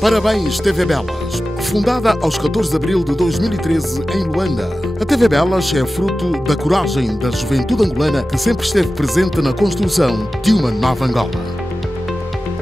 Parabéns, TV Belas. Fundada aos 14 de abril de 2013 em Luanda, a TV Belas é fruto da coragem da juventude angolana que sempre esteve presente na construção de uma nova Angola.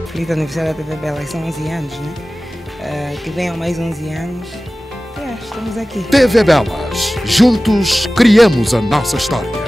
Feliz aniversário da TV Belas, são 11 anos, né? Uh, que venham mais 11 anos. É, estamos aqui. TV Belas, juntos criamos a nossa história.